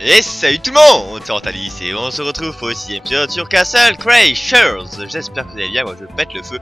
Et salut tout le monde, c'est Antalis et on se retrouve pour le sixième épisode sur Castle Crashers. J'espère que vous allez bien, moi je pète le feu,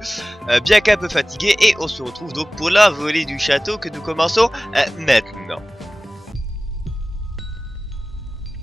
euh, bien qu'un peu fatigué, et on se retrouve donc pour la volée du château que nous commençons euh, maintenant.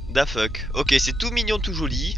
Da fuck. Ok, c'est tout mignon, tout joli.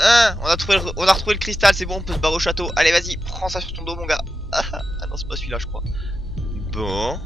Hein, on a, trouvé on a retrouvé le cristal, c'est bon, on peut se barrer au château. Allez, vas-y, prends ça sur ton dos, mon gars. Ah non, c'est pas celui-là, je crois. Bon,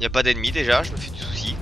y a pas d'ennemis déjà, je me fais du souci.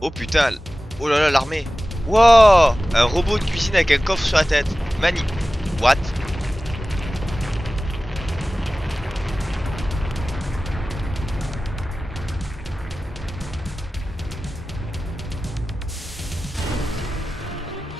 Oh putain Oh là là l'armée. Wow Un robot de cuisine avec un coffre sur la tête. Mani What?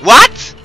What?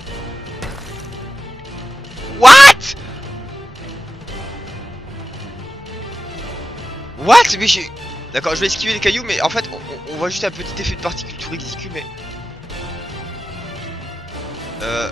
What? What? Mais j'ai... D'accord, je vais esquiver les cailloux, mais en fait, on, voit juste un petit effet de particules tout ridicule, mais... Euh...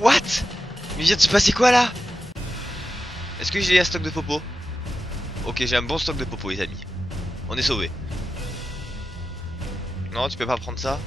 What? Mais vient de se passer quoi là? Est-ce que j'ai un stock de popo? Ok, j'ai un bon stock de popo, les amis. On est sauvés. Non, tu peux pas prendre ça.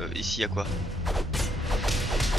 Euh, ici, y'a quoi?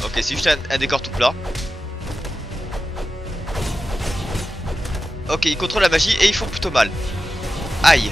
Ok, c'est juste un, décor tout plat. Ok, ils contrôlent la magie et ils font plutôt mal. Aïe.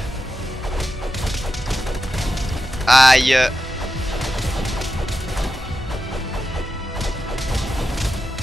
Aïe.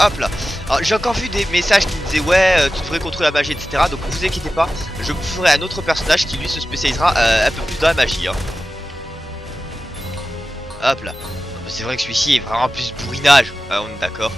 Hop là. J'ai encore vu des messages qui me disaient ouais euh, tu devrais contrôler la magie etc. Donc vous inquiétez pas, je ferai un autre personnage qui lui se spécialisera euh, un peu plus dans la magie. Hein. Hop là c'est vrai que celui-ci est vraiment plus bourrinage. on est d'accord.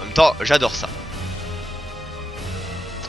En même temps, j'adore ça.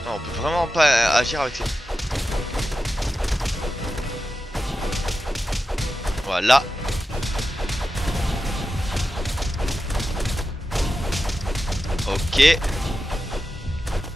Non, on peut vraiment pas agir avec ces... Voilà. Ok.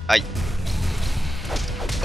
Aïe.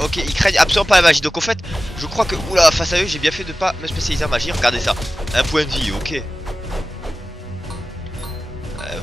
Ok, ils craignent absolument pas la magie. Donc en fait, je crois que... Oula, face à eux, j'ai bien fait de pas me spécialiser en magie. Regardez ça. Un point de vie, ok.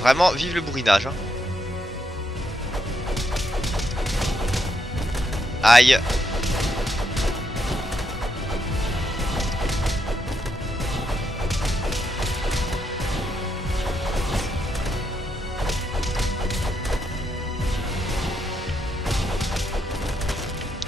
Vraiment, vive le bourrinage. Hein. Aïe. «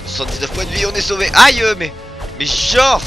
79 points de vie, on est sauvé Aïe, mais... Mais genre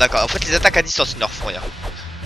D'accord, en fait les attaques à distance ils ne leur font rien.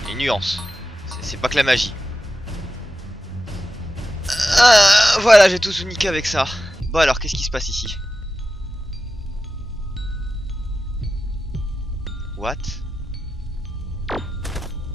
Une nuance. C'est pas que la magie. Euh, voilà, j'ai tout niqué avec ça. Bon alors, qu'est-ce qui se passe ici? What?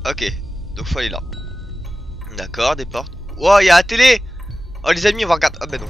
Ok, donc faut aller là. D'accord, des portes. Oh, il y a la télé Oh les amis, on va regarder. Oh ben non.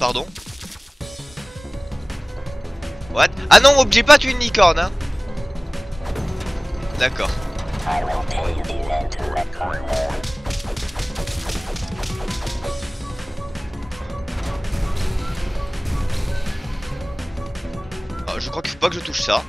Pardon? What? Ah non, obligé pas une licorne, hein D'accord. Oh, je crois qu'il faut pas que je touche ça.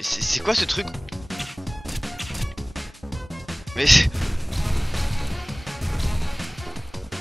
C'est quoi ce truc? Mais...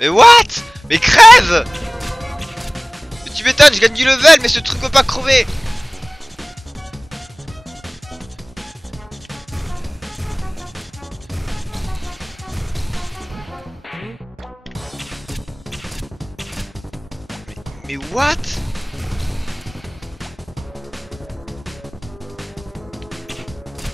Mais what? Mais crève! Mais tu m'étonnes, je gagne du level, mais ce truc peut pas crever. Mais, mais what?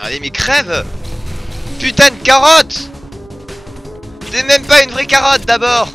Allez mais crève Putain de carotte T'es même pas une vraie carotte d'abord.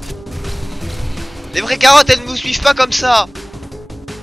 Les vraies carottes elles ne vous suivent pas comme ça.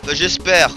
Enfin j'espère.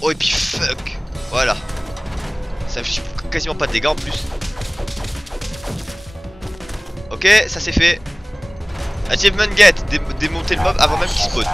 Oh et puis fuck. Voilà. Ça fait quasiment pas de dégâts en plus. Ok ça c'est fait. Achievement get, dé démonter le mob avant même qu'il spawn.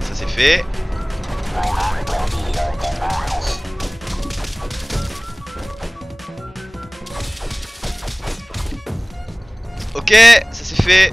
Ça c'est fait. Ok, ça c'est fait.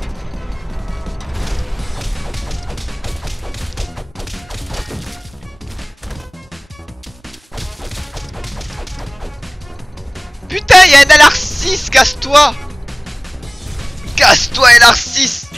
Putain, il y a un LR6, casse-toi Casse-toi LR6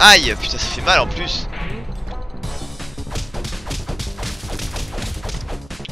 Aïe, putain, ça fait mal en plus.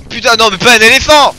Putain, non, mais pas un éléphant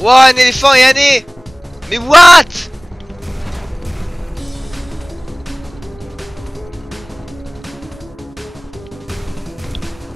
Ouah, un éléphant et un nez Mais what?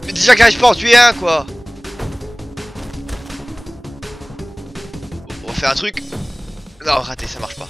Mais déjà qu'arrive pas à en tuer un, quoi On va faire un truc. Non, raté, ça marche pas.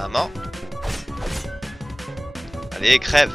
Maman. Allez, crève.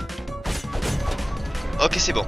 Ok, c'est bon.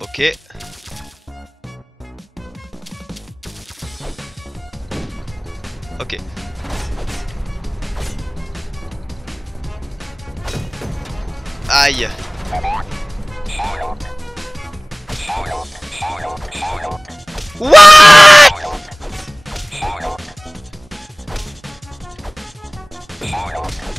Ok. Ok. Aïe. What?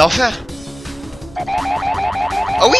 Bah enfin Ah oui.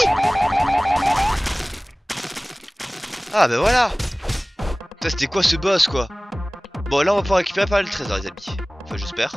Ah bah voilà. C'était quoi ce boss quoi? Bon là on va pouvoir récupérer pas mal de trésors les amis. Enfin j'espère.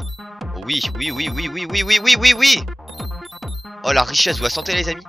Oh, Oui oui oui oui oui oui oui oui oui oui. Oh la richesse vous la sentez les amis.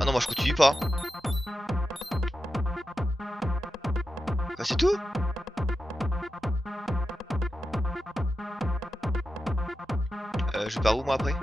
Ah non moi je continue pas. C'est tout? Je pars où moi après?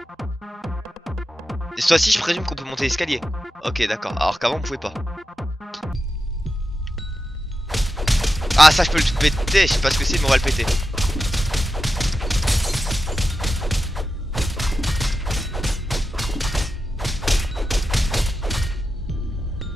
Et cette fois-ci je présume qu'on peut monter l'escalier Ok d'accord alors qu'avant on pouvait pas Ah ça je peux le péter, je sais pas ce que c'est mais on va le péter.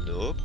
Nope.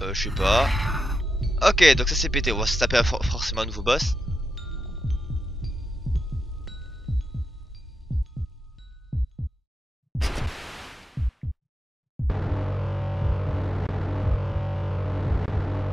Euh je sais pas. Ok donc ça c'est pété, on va se taper forcément un nouveau boss.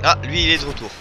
Ah, lui il est de retour.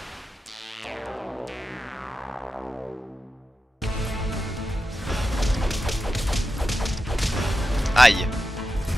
Aïe.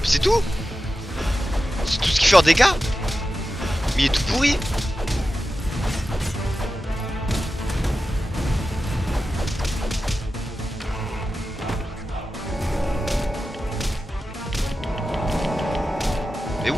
C'est tout? C'est tout ce qui fait en dégâts? Mais il est tout pourri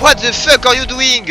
what the fuck are you doing?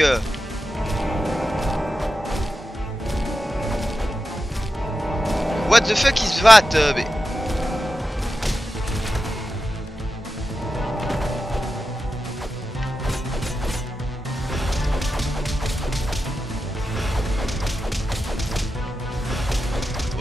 What the fuck is that euh, mais...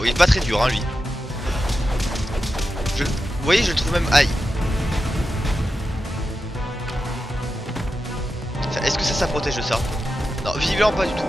Il est pas très dur hein lui. Vous voyez je le trouve même... Aïe Est-ce que ça ça protège de ça? Non visiblement pas du tout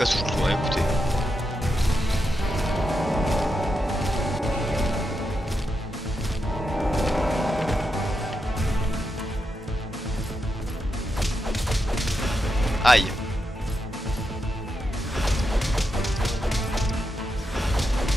cas je trouve rien écouter. Aïe.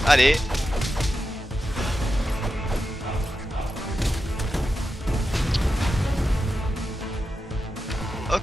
Allez.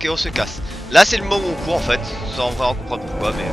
Ok, on se casse. Là, c'est le moment où on court en fait, sans vraiment comprendre pourquoi, mais.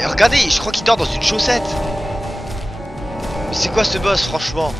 Et regardez, je crois qu'il dort dans une chaussette. Mais c'est quoi ce boss, franchement?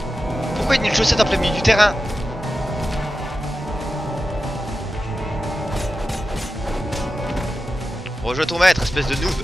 Pourquoi il a une chaussette en plein milieu du terrain? Rejoins ton maître, espèce de noob.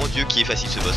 Mon dieu, qui est facile ce boss.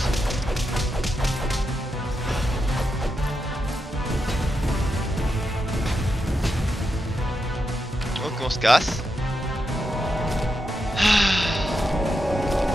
Ok, on se casse.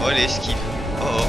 Oh l'esquive. Oh oh.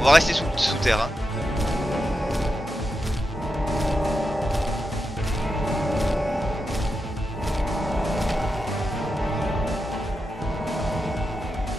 On va rester sous, sous terre. Hein.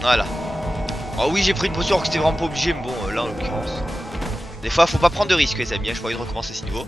Voilà. Oh oui, j'ai pris une alors que c'était vraiment pas obligé, mais bon, euh, là en l'occurrence. Des fois, faut pas prendre de risques, les amis. Hein, je de recommencer ce niveau.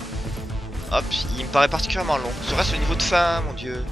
Hop, il me paraît particulièrement long. Serait-ce le niveau de fin, mon dieu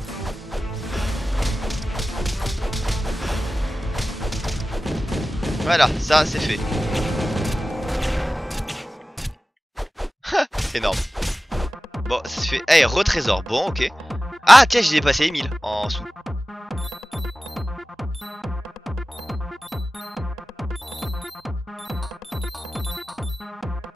Voilà, ça c'est fait. Énorme. Bon, ça se fait. Eh, hey, retrésor. Bon, ok. Ah, tiens, j'ai dépassé les 1000 en sous.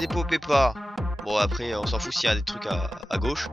Dépopez pas. Bon, après, on s'en fout s'il y a des trucs à, gauche.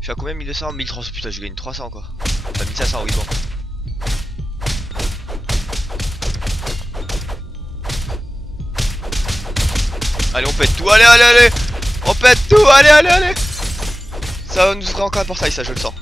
Je suis à combien 1200 1300 Putain, je gagne 300 quoi. Enfin, 1500, oui, bon. Allez, on pète tout. Allez, allez, allez. On pète tout. Allez, allez, allez. Ça nous fera encore un portail, ça, je le sens.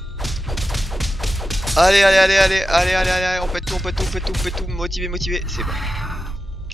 Allez, allez, allez, allez, allez, allez, allez, on pète tout, on pète tout, on pète tout, on pète tout. Motivé, motivé. C'est bon.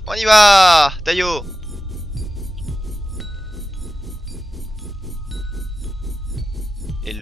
On y va. Taillot.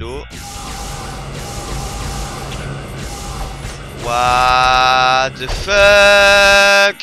Hello. What the fuck?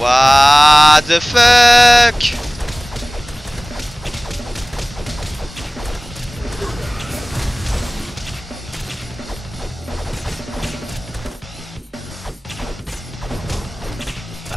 What the fuck?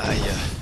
Aïe.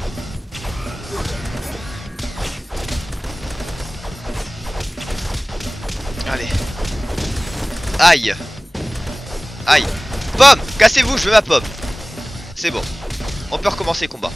Aïe. Aïe. Pomme Cassez-vous, je veux ma pomme. C'est bon. On peut recommencer le combat.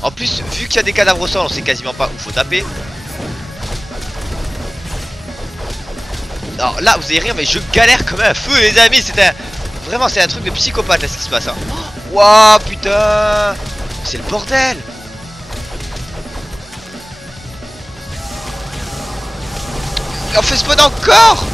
En plus, vu qu'il y a des cadavres au sol, on sait quasiment pas où faut taper. Alors là, vous allez rire, mais je galère comme un fou, les amis. C'est un... Vraiment, c'est un truc de psychopathe, là, ce qui se passe. Hein. Wouah, putain C'est le bordel on fait spawn encore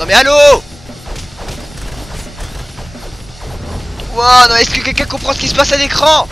Non mais allô Wow, non, est-ce que quelqu'un comprend ce qui se passe à l'écran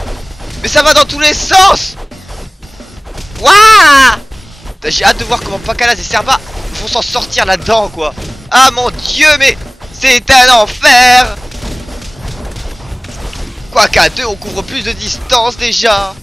Mais ça va dans tous les sens Waouh J'ai hâte de voir comment Pakalas et Serba vont s'en sortir là-dedans, quoi. Ah mon dieu, mais c'est un enfer Quoi qu'à deux, on couvre plus de distance déjà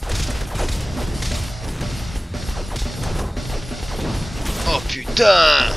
Oh putain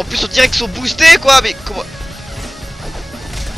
En plus on dirait qu'ils sont boostés quoi mais comment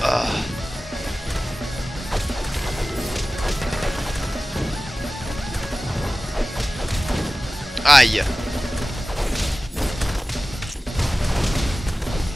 ah. Aïe.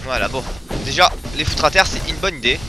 Voilà bon. Déjà les foutre à terre c'est une bonne idée.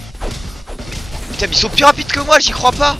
Putain mais ils sont plus rapides que moi j'y crois pas.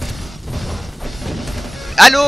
Allô?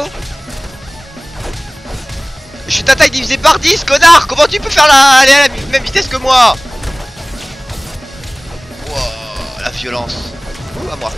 Je suis ta taille divisé par 10, connard Comment tu peux faire la... même vitesse que moi Wow, la violence. Ouh, à moi.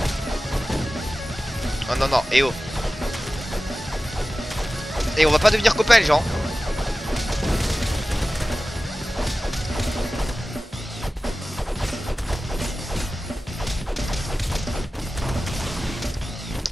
Oh non, non, eh oh. Et eh, on va pas devenir copains, les gens.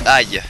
Aïe.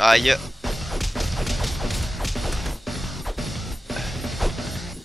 Aïe.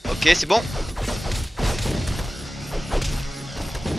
Ok, c'est bon.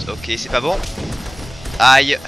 Ok, c'est pas bon. Aïe.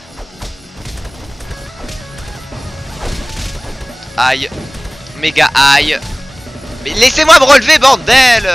Aïe. Méga aïe. Mais laissez-moi me relever, bordel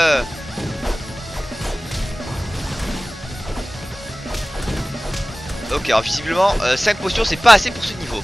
Ok, alors visiblement, 5 euh, potions, c'est pas assez pour ce niveau.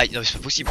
Aïe, non mais c'est pas possible.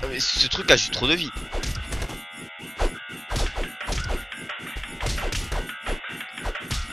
Ah, mais ce truc a juste trop de vie.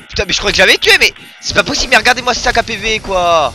Putain mais je croyais que j'avais tué mais c'est pas possible mais regardez-moi ce sac à PV quoi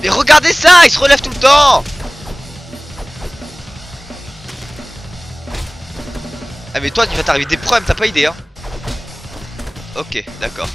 Mais regardez ça il se relève tout le temps Ah mais toi il va t'arriver des problèmes t'as pas idée hein Ok d'accord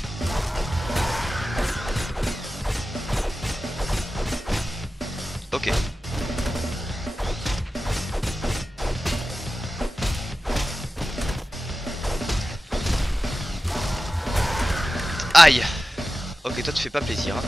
Aïe Ok, toi tu fais pas plaisir. Hein.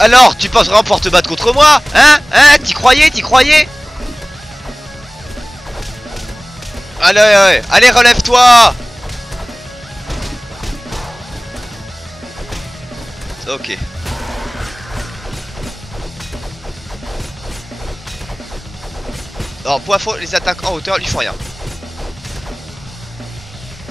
Alors, tu penses vraiment pour te battre contre moi Hein Hein T'y croyais T'y croyais? Allez, allez, allez relève-toi Ok. Alors pour info, les attaques en hauteur lui font rien.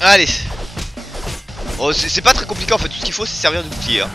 Allez. Oh, c'est pas très compliqué en fait, tout ce qu'il faut c'est servir de bouclier. Hein.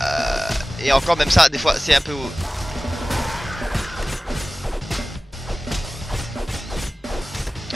Euh, et encore même ça, des fois c'est un peu...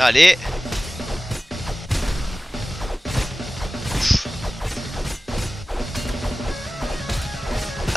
Allez.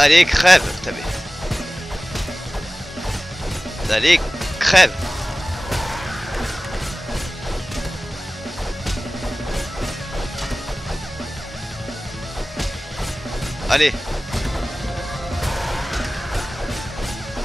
Allez, crève Allez, crève. Allez.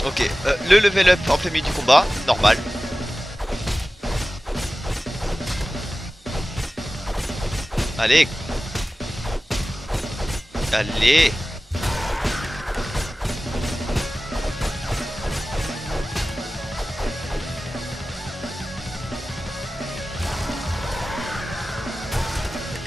Ok, euh, le level up en plein du combat, normal. Allez. Allez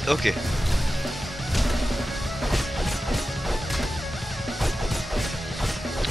Ok.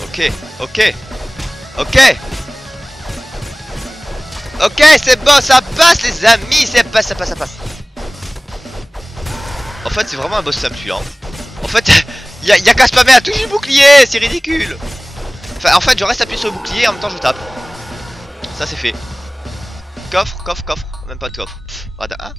Ok, ok, ok. Ok, c'est bon, ça passe les amis, ça passe, ça passe, ça passe. En fait, c'est vraiment un boss simple. Hein. En fait, il y, a, qu'à spammer à toucher le bouclier, c'est ridicule. Enfin, en fait, je reste appuyé sur le bouclier et en même temps je tape. Ça c'est fait. Coffre, coffre, coffre, même pas de coffre. Hein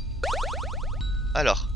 alors.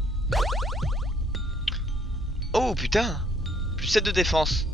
Oh putain Plus 7 de défense.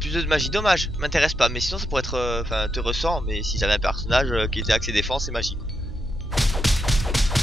Plus de magie. Dommage. M'intéresse pas. Mais sinon ça pourrait être... Euh, enfin, intéressant. Mais si j'avais un personnage euh, qui était axé défense et magie.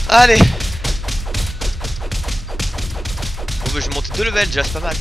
Allez Bon bah je vais monter 2 levels déjà, c'est pas mal.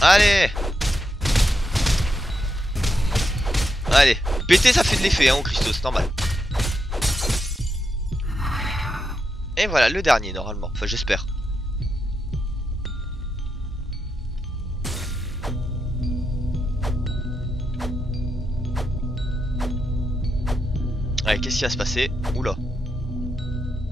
Allez Allez Péter ça fait de l'effet hein au Christo, c'est normal. Et voilà, le dernier normalement. Enfin, j'espère. Allez, qu'est-ce qui va se passer? Oula.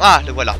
Ah, le voilà.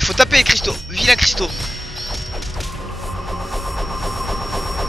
Faut taper les cristaux. Vilain cristaux.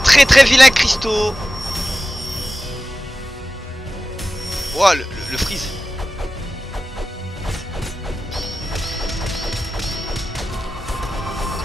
Très très vilain cristaux. Wow, le, freeze.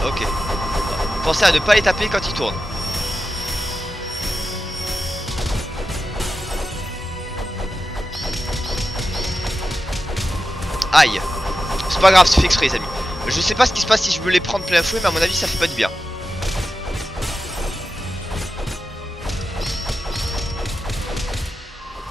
Ok. Pensez à ne pas les taper quand ils tournent. Aïe. C'est pas grave, c'est fait exprès les amis. Je sais pas ce qui se passe si je veux les prendre plein fouet, mais à mon avis ça fait pas du bien.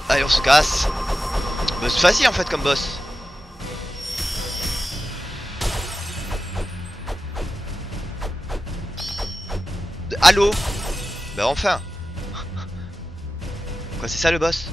Allez, on se casse. Bah, c'est facile en fait comme boss. Allo Bah enfin Quoi c'est ça le boss?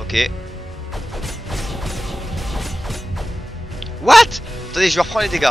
Ok What? Attendez je vais reprendre les dégâts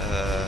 euh...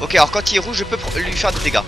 Ok alors quand il est rouge je peux lui faire des dégâts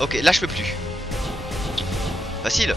Ok, là je peux plus. Facile.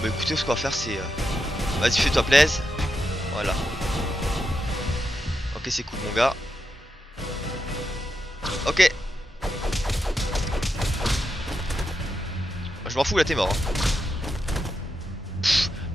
Bah écoutez, ce qu'on va faire c'est... Euh, vas-y, fais-toi plaise. Voilà. C'est cool mon gars. Ok. Je m'en fous là, t'es mort. Hein.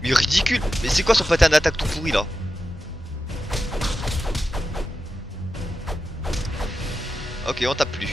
mais ridicule. Mais c'est quoi son patin d'attaque tout pourri là? Ok, on tape plus.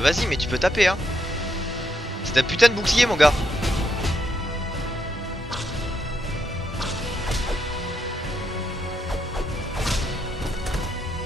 Vas-y, mais tu peux taper, hein. C'est un putain de bouclier, mon gars.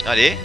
Allez.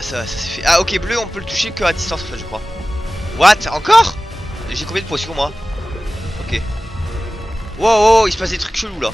Ça, ça s'est fait. Ah, ok, bleu, on peut le toucher que à distance, en je crois. What? Encore? J'ai combien de potions, moi? Ok. Wow, wow, il se passe des trucs chelous là.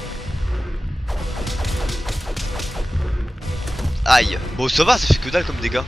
Aïe. Bon, ça va, ça fait que dalle comme dégâts.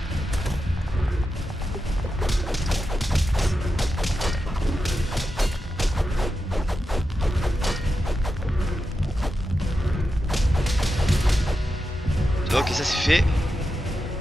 Ok, ça c'est fait.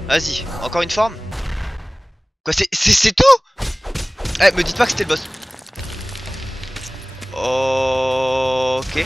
Vas-y, encore une forme. Quoi, c'est tout? Eh, me dites pas que c'était le boss. Ok.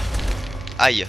Aïe.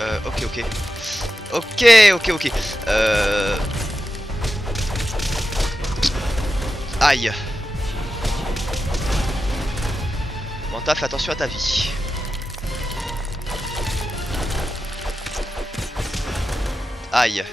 Euh, ok, ok. Ok, ok, ok. Euh... Aïe. Manta, fais attention à ta vie. Aïe.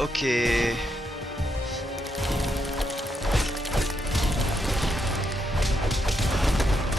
Ok.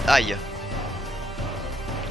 Aïe.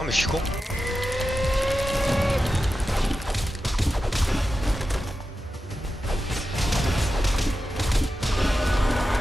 Oh mais je suis con.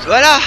Voilà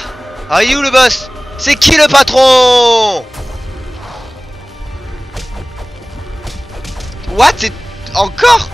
Ah il où le boss? C'est qui le patron? What? C'est encore?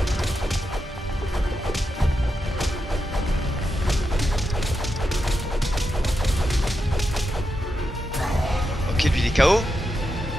KO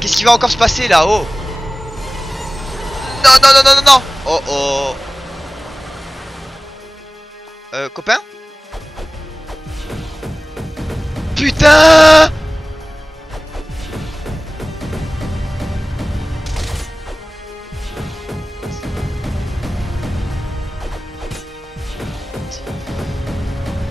Qu'est-ce qui va encore se passer là Oh? Non, non, non, non, non, non. Oh, oh. Euh, copain? Putain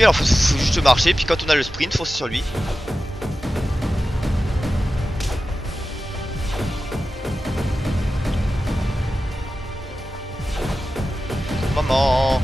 compliqué, alors faut, juste marcher, puis quand on a le sprint, foncer sur lui. Maman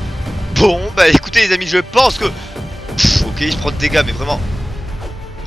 Bon, bah écoutez les amis, je pense que... ok, il se prend de dégâts, mais vraiment...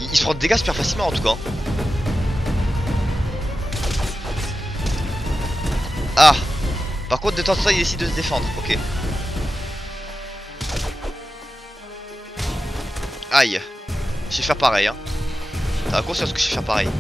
Il, se prend de dégâts super facilement en tout cas. Ah Par contre, de temps en temps, il décide de se défendre, ok. Aïe. Je vais faire pareil, hein. T'as conscience que je vais faire pareil.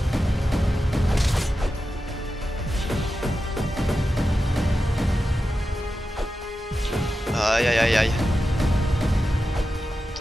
Aïe aïe aïe aïe.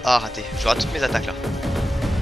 Ah raté, je rate toutes mes attaques là.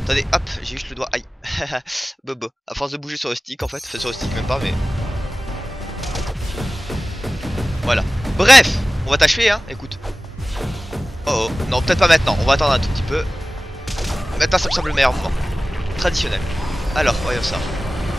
Attendez, hop, j'ai juste le doigt, aïe. Bobo, à force de bouger sur le stick en fait, enfin sur le stick même pas mais... Voilà. Bref, on va t'achever hein, écoute. Oh oh, non peut-être pas maintenant, on va attendre un tout petit peu. Maintenant ça me semble le meilleur moment. Traditionnel. Alors, voyons ça.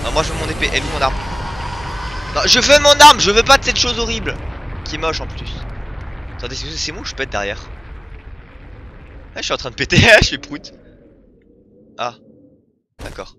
Non, moi je veux mon épée, elle est mon arme? Non, je veux mon arme, je veux pas de cette chose horrible. Qui est moche en plus. Attendez, c'est moi ou je pète derrière ah, Je suis en train de péter, je suis prout. Ah, d'accord.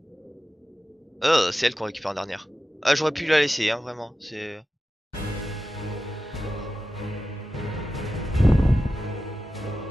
Oh, c'est elle qu'on récupère en dernière. Ah, j'aurais pu la laisser, hein, vraiment. C'est.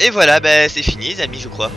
Et voilà, bah c'est fini les amis je crois.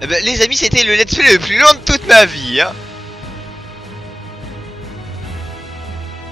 Eh ben, les amis c'était le let's play le plus long de toute ma vie hein.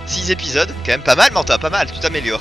6 épisodes, quand même pas mal Manta, pas mal, tout améliore.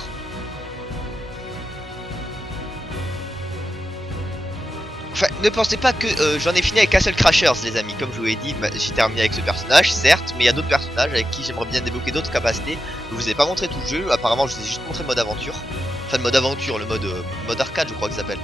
Enfin, ne pensez pas que euh, j'en ai fini avec Castle Crashers, les amis. Comme je vous l'ai dit, j'ai terminé avec ce personnage, certes, mais il y a d'autres personnages avec qui j'aimerais bien débloquer d'autres capacités. Je vous ai pas montré tout le jeu, apparemment, je vous ai juste montré le mode aventure. Enfin, le mode aventure, le mode, euh, mode arcade, je crois que ça s'appelle.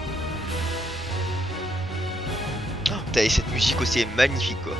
Et cette musique aussi est magnifique, quoi.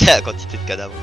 La quantité de cadavres.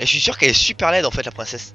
Et je suis sûr qu'elle est super laide en fait la princesse.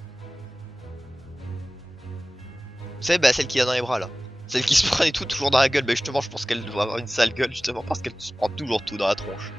Vous savez, bah celle qui a dans les bras là. Celle qui se prend tout toujours dans la gueule. Bah justement, je pense qu'elle doit avoir une sale gueule justement parce qu'elle se prend toujours tout dans la tronche.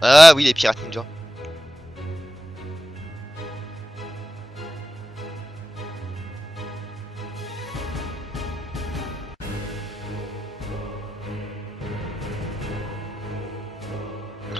Ah oui, les pirates ninja.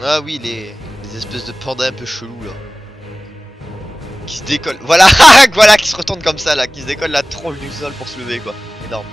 Ah oui, les espèces de pandas un peu chelous là. Qui se décollent. Voilà, voilà, qui se retourne comme ça là, qui se décolle la tronche du sol pour se lever quoi. Énorme.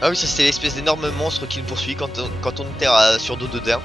Ah oui, ça c'était l'espèce d'énorme monstre qui nous poursuit quand on, quand on était sur dos de daim.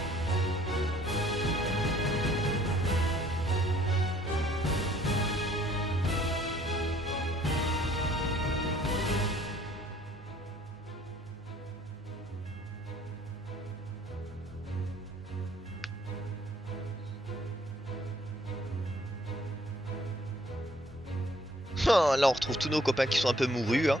Là on retrouve tous nos copains qui sont un peu mourus. Hein.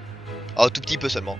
Oh, tout petit peu seulement.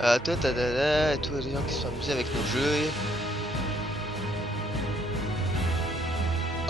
Euh, ta, ta, ta, tous les gens qui sont amusés avec nos jeux.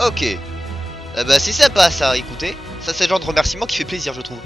Ok. Eh bah c'est sympa ça, écoutez. Ça c'est le genre de remerciement qui fait plaisir je trouve.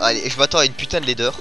Allez, je m'attends à une putain de laideur.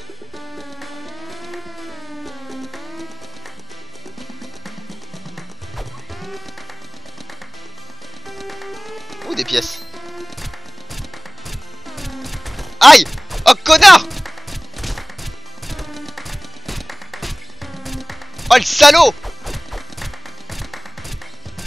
Oh le salaud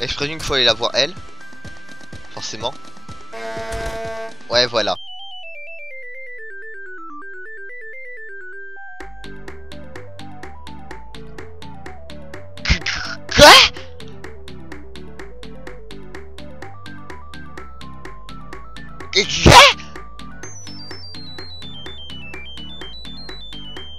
Et je présume qu'il faut aller la voir elle. Forcément. Ouais voilà.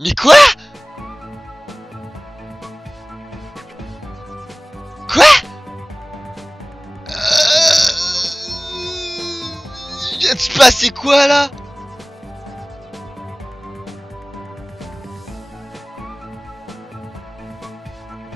Mais quoi? Quoi? Euh... Il vient de se passer quoi là?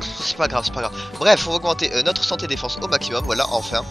C'est pas grave, c'est pas grave. Bref, va augmenter euh, notre santé défense au maximum, voilà, enfin.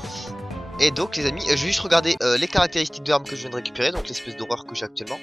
Et donc les amis, je vais juste regarder euh, les caractéristiques de l'arme que je viens de récupérer, donc l'espèce d'horreur que j'ai actuellement.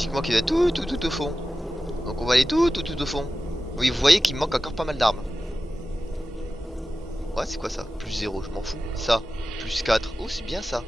Logiquement qu'il est tout, tout, tout au fond. Donc on va aller tout, tout, tout au fond. Oui, vous voyez qu'il manque encore pas mal d'armes. Ouais, c'est quoi ça? Plus 0, je m'en fous. Ça, plus 4. Oh, c'est bien ça.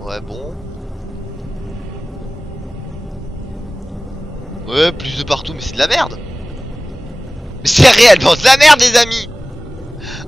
Ouais, bon. Ouais, plus de partout, mais c'est de la merde. Mais c'est réellement de la merde, les amis.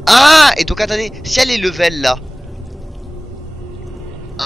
Ah, et donc attendez, si elle est level là.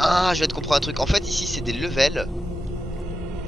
Ah, je viens de comprendre un truc. En fait, ici, c'est des levels.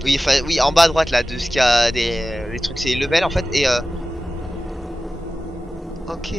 Oui, en bas à droite là, de ce qu'il y a des, des trucs, c'est level en fait. Et euh... Ok.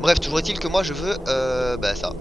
Bref, toujours est-il que moi je veux euh, bah ça.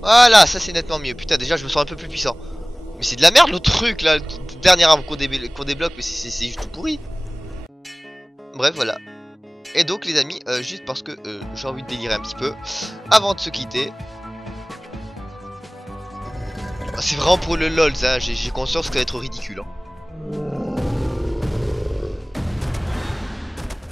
Voilà, ça c'est nettement mieux. Putain, déjà je me sens un peu plus puissant. Mais c'est de la merde le truc là, dernière arme qu'on débloque, mais c'est juste tout pourri. Bref, voilà. Et donc les amis, euh, juste parce que euh, j'ai envie de délirer un petit peu, avant de se quitter. Ah, c'est vraiment pour le lol, ça, j'ai conscience que ça va être ridicule. Hein.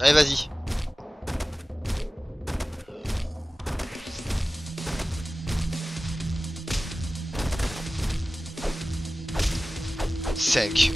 Allez, vas-y.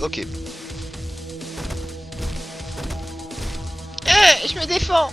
Ok. Je me défends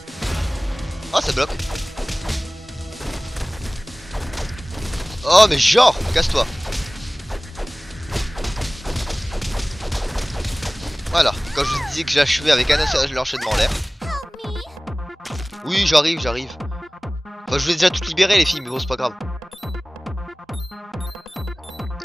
Oh, ça bloque. Oh, mais genre, casse-toi. Voilà, quand je vous disais que j'achevais avec un l'enchaînement en l'air. Oui, j'arrive, j'arrive. je voulais déjà tout libérer les filles, mais bon, c'est pas grave.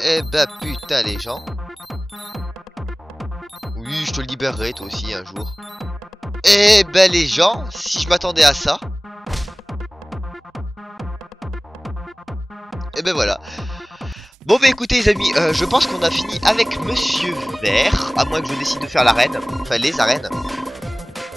Eh bah putain, les gens. Oui, je te libérerai toi aussi un jour. Eh ben les gens, si je m'attendais à ça. Et eh ben voilà. Bon bah écoutez les amis, euh, je pense qu'on a fini avec Monsieur Vert, à moins que je décide de faire l'arène, enfin les arènes.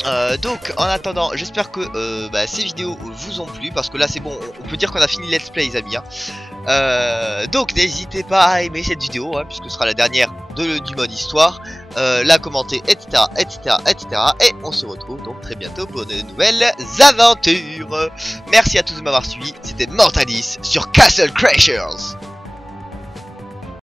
Euh, donc en attendant, j'espère que euh, bah, ces vidéos vous ont plu, parce que là c'est bon, on peut dire qu'on a fini Let's Play les amis. Hein. donc n'hésitez pas à aimer cette vidéo, hein, puisque ce sera la dernière de, du mode histoire, la commenter, etc., etc., etc. Et on se retrouve donc très bientôt pour de nouvelles aventures. Merci à tous de m'avoir suivi, c'était Mortalis sur Castle Crashers.